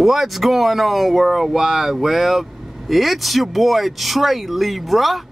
What's going on, World Wide Web? It's your boy Trey Libra.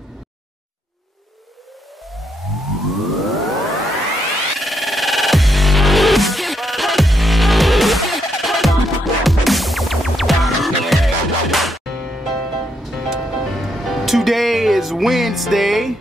Today is Wednesday,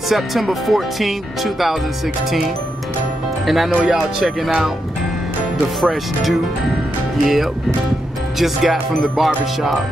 September 14th, 2016. And I know y'all checking out the fresh do. Yep. Just got from the barbershop.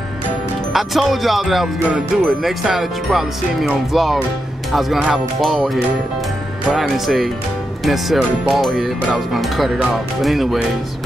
I told y'all that I was gonna do it. Next time that you probably see me on vlog, I was gonna have a bald head. But I didn't say necessarily bald head, but I was gonna cut it off. But anyways,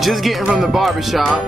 just getting from the barbershop.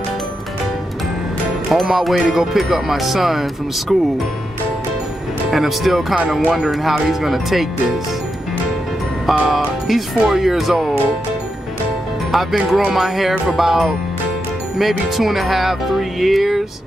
On my way to go pick up my son from school. And I'm still kind of wondering how he's gonna take this. Uh, he's four years old. I've been growing my hair for about maybe two and a half, three years.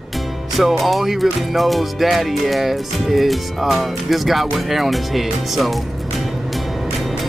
So all he really knows daddy as is uh, this guy with hair on his head. So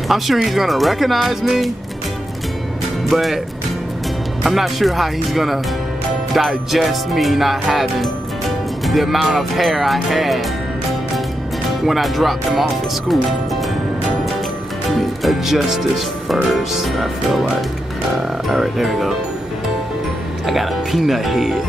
I'm sure he's gonna recognize me, but I'm not sure how he's gonna digest me not having the amount of hair I had when I dropped him off at school. Let me adjust this first, I feel like. Uh, all right, there we go. I got a peanut head.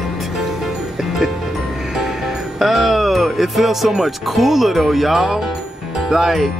oh, it feels so much cooler though, y'all. Like,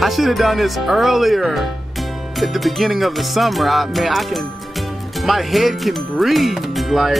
I should have done this earlier at the beginning of the summer. I man, I can, my head can breathe. Like,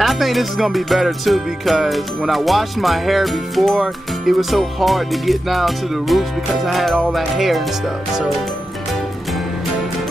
I think this is gonna be better too because when I washed my hair before, it was so hard to get down to the roots because I had all that hair and stuff. So,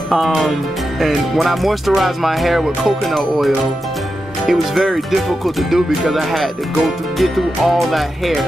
um, and when I moisturized my hair with coconut oil, it was very difficult to do because I had to go through, get through all that hair.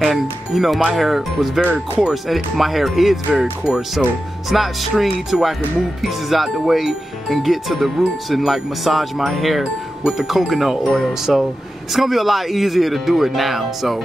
And you know, my hair was very coarse, and it, my hair is very coarse, so it's not stringy to where I can move pieces out the way and get to the roots and like massage my hair with the coconut oil. So it's gonna be a lot easier to do it now. So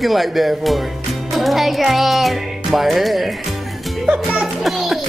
looking like that for? Because your hair. My hair. That's me.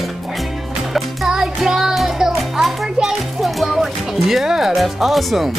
So draw the uppercase to lowercase. Yeah, that's awesome.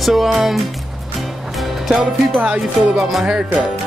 So um tell the people how you feel about my haircut.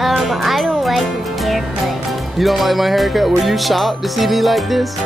Um, I don't like his haircut. You don't like my haircut? Were you shocked to see me like this?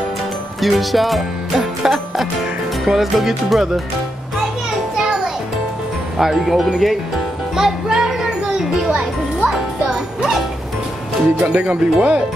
You was shocked? Come on, let's go get your brother. I can't sell it. Alright, you can open the gate? My brother's gonna be like, what the heck? You gonna, they're gonna be what?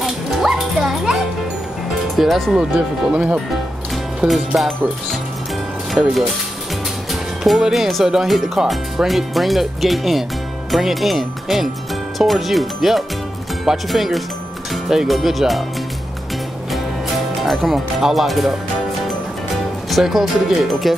Like, what the heck? Yeah, that's a little difficult. Let me help you. Cause it's backwards. There we go. Pull it in so it don't hit the car. Bring it, bring the gate in. Bring it in, in, towards you. Yep. Watch your fingers. There you go. Good job. All right, come on. I'll lock it up. Stay close to the gate, okay?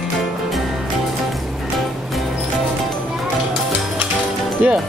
Yeah.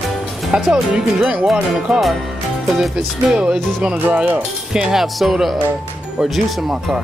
I told you you can drink water in the car because if it spill, it's just gonna dry up. Can't have soda uh, or juice in my car.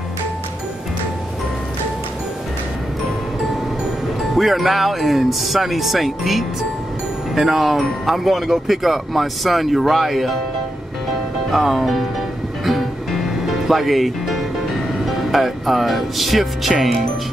We are now in sunny St. Pete, and um, I'm going to go pick up my son Uriah, um, like a, a, a shift change.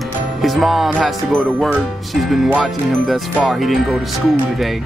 His mom has to go to work. She's been watching him thus far. He didn't go to school today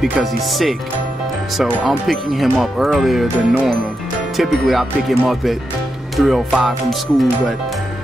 because he's sick. So I'm picking him up earlier than normal. Typically I pick him up at 3.05 from school, but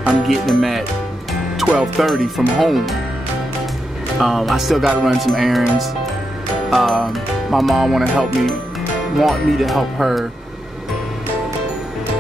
I'm getting him at 12.30 from home. Um, I still got to run some errands. Um, my mom want to help me, want me to help her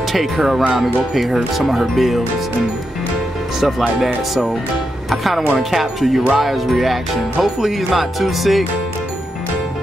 take her around and go pay her some of her bills and stuff like that. So I kind of want to capture Uriah's reaction. Hopefully he's not too sick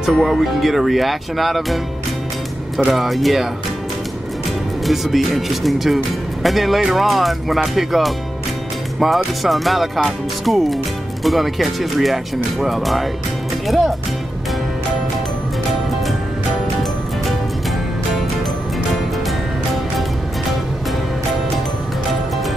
to where we can get a reaction out of him. But uh, yeah, this will be interesting too. And then later on, when I pick up my other son Malachi from school, we're gonna catch his reaction as well, all right? Get up.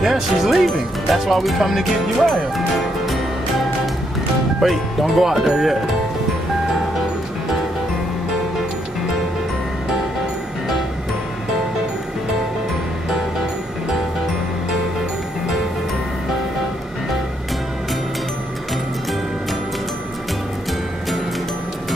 Yeah, she's leaving. That's why we come to get you, Uriah. Wait, don't go out there yet.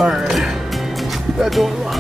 All right, that door locked.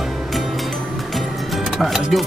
All right, let's go.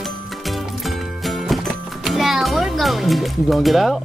Now we're going. You, you gonna get out?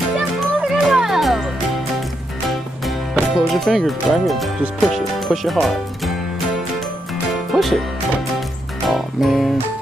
Jump over. Close your fingers right here. Just push it. Push it hard. Push it. Oh man.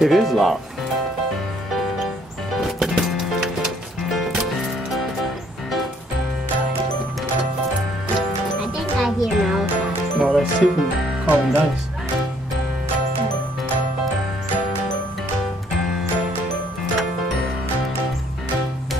It? Is locked. I think I hear now. No, that's Tiffany calling dice.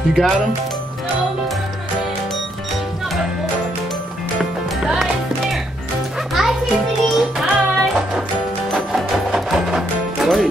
You got him?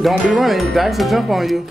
Don't be running. Dax will jump on you. You too.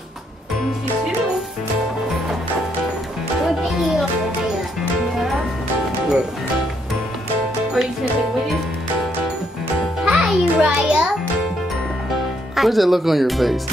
We're you up Raya. Look. Or take with you. Hi, Uriah. Where's that look on your face?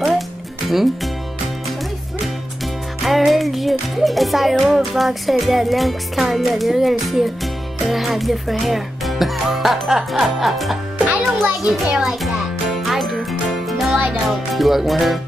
What? Hmm? I heard you inside your vlog said that next time that you're gonna see him, you're gonna have different hair. I don't like his hair like that. I do. No, I don't. You like one hair?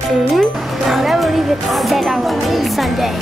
Mm-hmm. I'll never leave it set out on Sunday.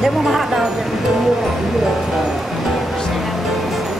They want a hot dog.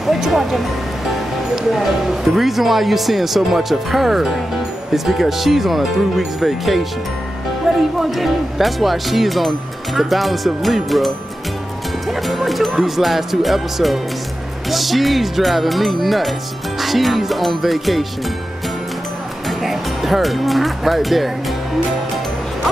What you want, Jimmy? The reason why you're seeing so much of her is because she's on a three weeks vacation. What do you want, Jimmy? That's why she is on the balance of Libra Tell me what you want. these last two episodes. She's driving me nuts. She's on vacation. Okay. Her, right there.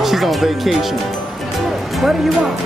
She's on vacation. What do you want?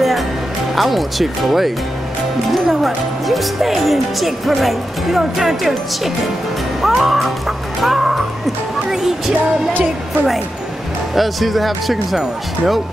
Yeah. I want Chick fil A. You know what? You stay in Chick-fil-A. You don't turn to a chicken. Oh, oh. Eat your Chick-fil-A. Uh, she's to have a chicken sandwich. Nope.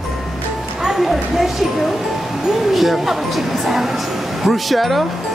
I know. Yes, she do. You need to have a chicken sandwich. Bruschetta?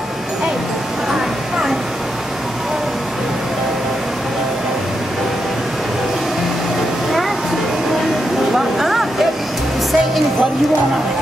What do you want on it?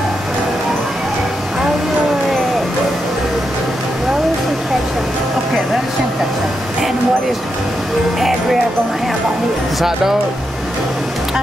I want rolls and ketchup. Okay, let's send that. And what is Adria gonna have on here? This hot dog?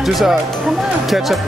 Just, uh, come on, ketchup. to.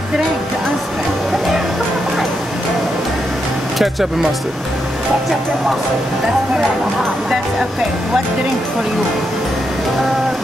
Come here, come on. Ketchup and mustard. Ketchup and mustard. That's what That's okay. What drink for you?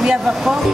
we have a Coke.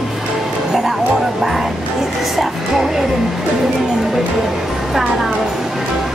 That I ordered by itself. Go ahead and put it in with the five dollar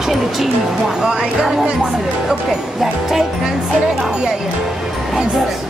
chili cheese one. Oh, I gotta one of cancel Okay. Like take, Cancel take it? it off. Yeah, yeah. And just,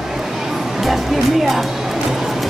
just give me a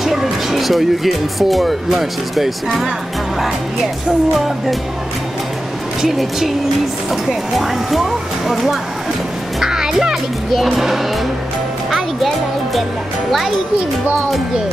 chili cheese. So you're getting four lunches basically. Uh-huh, uh-huh. Yes. Two of the chili cheese. Okay, one, two, or one. Not again. Not again, not again. Why do you keep vlogging?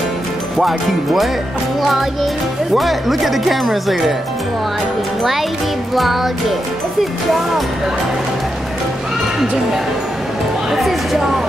Why I keep what? Vlogging? What? Look at the camera and say that. Vlogging. Why do you keep vlogging? It's his job. It's his job. It's his job.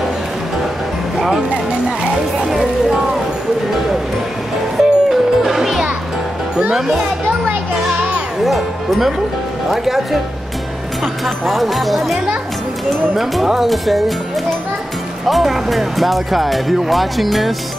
Sophia. Remember? Sophia, don't like your hair. Yeah, Remember? I got you. I. Remember? Remember? I understand you. Remember? Oh, Malachi, if you're watching this,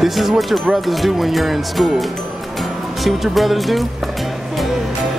this is what your brothers do when you're in school. See what your brothers do?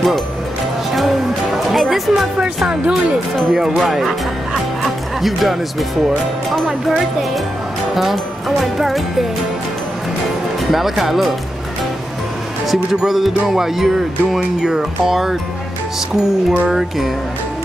Look. Hey, this is my first time doing this, so Yeah, right. You've done this before. on my birthday, Huh? on my birthday. Malachi, look. See what your brothers are doing while you're doing your hard schoolwork and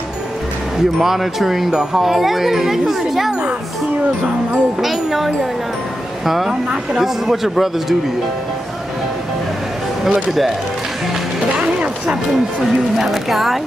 you're monitoring the Hey, that's gonna make hallways. them jealous. Heels on over. Hey, no, no, no. Huh? Don't knock This is what your brothers do to you. And look at that. But I have something for you, Malachi.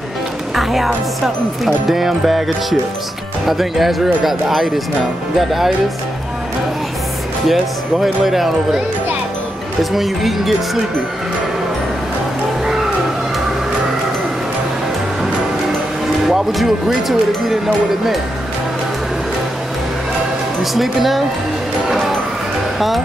I have something for you. A damn bag of chips. I think Azrael got the itis now. You got the itis? Yes. Yes? Go ahead and lay down over there. It's when you eat and get sleepy. Why would you agree to it if you didn't know what it meant? You sleeping now? Huh?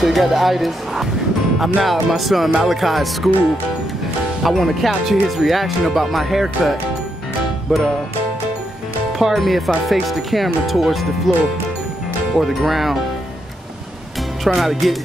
So you got the itis. I'm now at my son Malachi's school. I want to capture his reaction about my haircut. But uh, pardon me if I face the camera towards the floor or the ground. Try not to get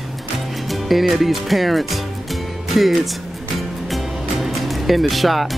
any of these parents, kids in the shot.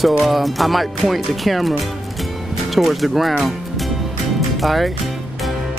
So um, I might point the camera towards the ground. All right?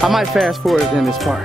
I might fast forward in this part.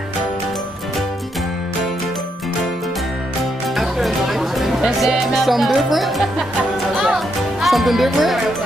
Something different? Something different?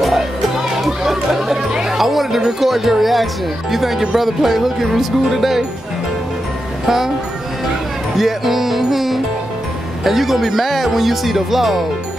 What? I wanted to record your reaction. You think your brother played hooky from school today? Huh? Yeah, mm-hmm. And you're gonna be mad when you see the vlog.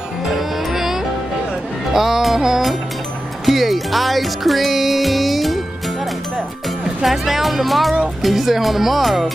Uh-huh. He ate ice cream. Can I stay home tomorrow? Can you stay home tomorrow?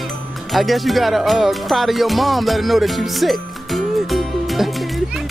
I guess you gotta uh, cry to your mom, let her know that you sick.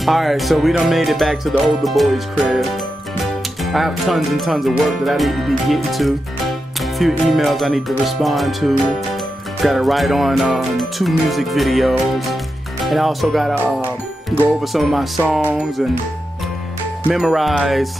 All right, so we done made it back to the older boy's crib. I have tons and tons of work that I need to be getting to. A few emails I need to respond to. Got to write on um, two music videos, and I also got to um, go over some of my songs and memorize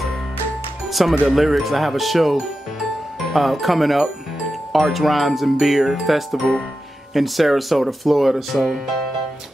some of the lyrics. I have a show uh, coming up, Arts Rhymes and Beer Festival in Sarasota, Florida. So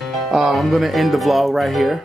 uh, I'm gonna end the vlog right here.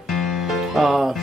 Uh,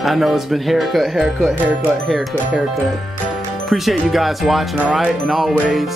I know it's been haircut, haircut, haircut, haircut, haircut. Appreciate you guys watching, all right? And always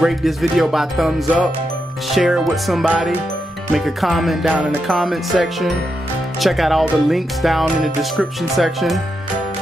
rate this video by thumbs up, share it with somebody, make a comment down in the comment section. Check out all the links down in the description section.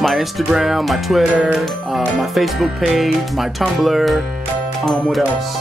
My Instagram, my Twitter, uh, my Facebook page, my Tumblr. Um, what else?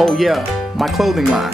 Oh yeah, my clothing line.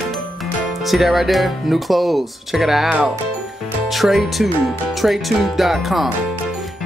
See that right there? New clothes. Check it out. TrayTube, TrayTube.com.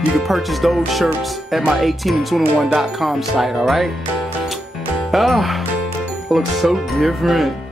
You can purchase those shirts at my 18and21.com site, alright? Ah, it looks so different.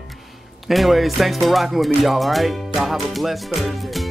Anyways, thanks for rocking with me, y'all, alright? Y'all have a blessed Thursday.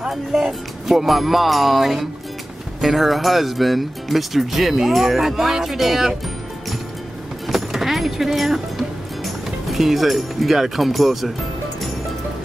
I left. For my mom and her husband, Mr. Jimmy Oh, here. my Morning, God, Tredale. Hi, Tredale. Can you say, you gotta come closer.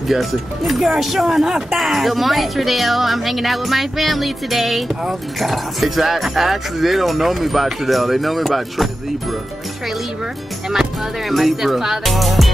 You gotta say, This girl showing her thighs. Good morning, today. Tredale. I'm hanging out with my family today. Oh, God. exact, actually, they don't know me by Tredale. They know me by Trey Libra. Trey Libra. and my mother and my Libra. stepfather.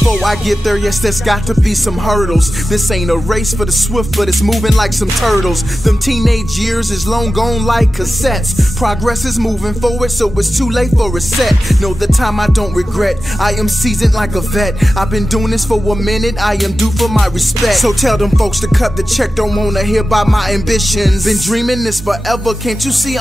Before I get there, yes, there's got to be some hurdles. This ain't a race for the swift, but it's moving like some turtles. Them teenage years is long gone like cassettes. Progress is moving forward, so it's too late for a set. Know the time I don't regret. I am seasoned like a vet. I've been doing this for a minute, I am due for my respect. So tell them folks to cut the check, don't wanna hear about my ambitions. Been dreaming this forever, can't you see?